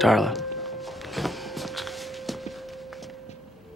Darla.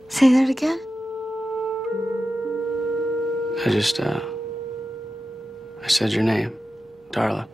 Say that again? I just, uh. I said your name. Darla.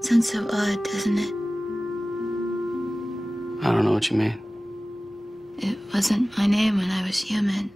Sounds so odd, doesn't it? I don't know what you mean. It wasn't my name when I was human.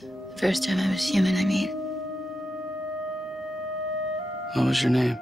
The first time I was human, I mean. What was your name?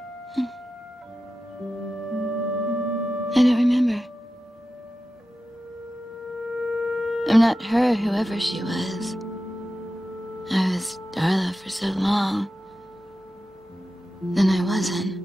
I'm not her, whoever she was. I was Darla for so long. Then I wasn't.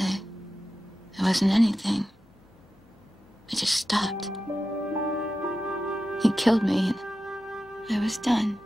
I. I wasn't anything. I just stopped. He killed me, and I was done.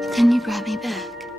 But then you brought me back.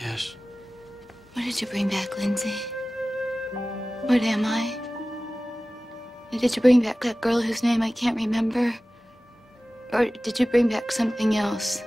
Yes. What did you bring back, Lindsey? What am I? Did you bring back that girl whose name I can't remember? Or did you bring back something else?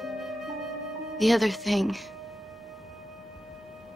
The other thing.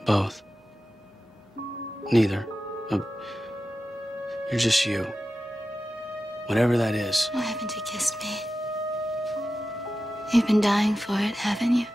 Both. Neither. Uh, you're just you. Whatever that is. Why haven't you kissed me? You've been dying for it, haven't you?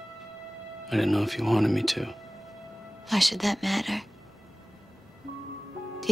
I didn't know if you wanted me to. Why should that matter?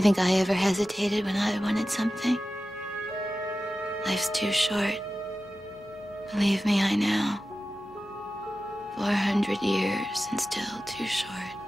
You think I ever hesitated when I wanted something? Life's too short. Believe me, I know. 400 years and still too short.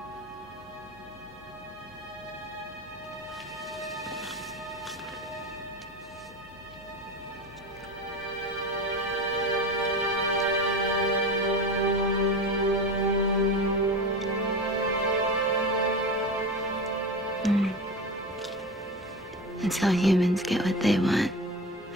That's how humans get what they want.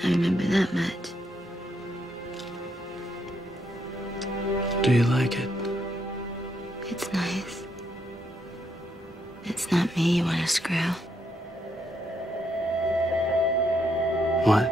I remember that much. Do you like it? It's nice. It's not me you want to screw. What?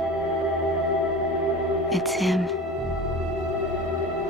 It's him.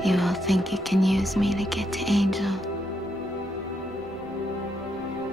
You all think you can use me to get to Angel.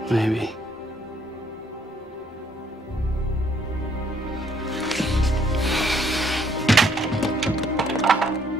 Maybe.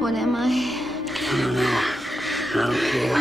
What am I? I don't know. I don't care.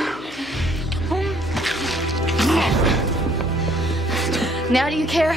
Now do you care?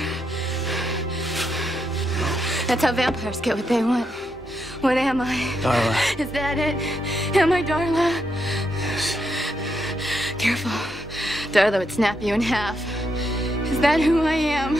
That's how vampires get what they want. What am I? Darla. Is that it? Am I Darla? Careful. Darla would snap you in half. Is that who I am?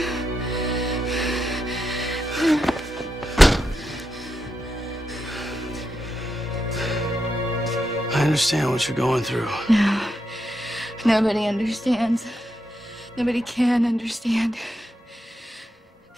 I understand what you're going through. No. Nobody understands. Nobody can understand.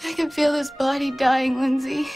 I can feel this body dying, Lindsey.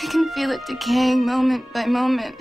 I can feel it decaying moment by moment.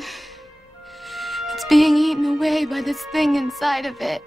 It's being eaten away by this thing inside of it.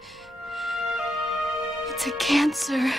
It's a cancer.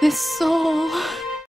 This soul.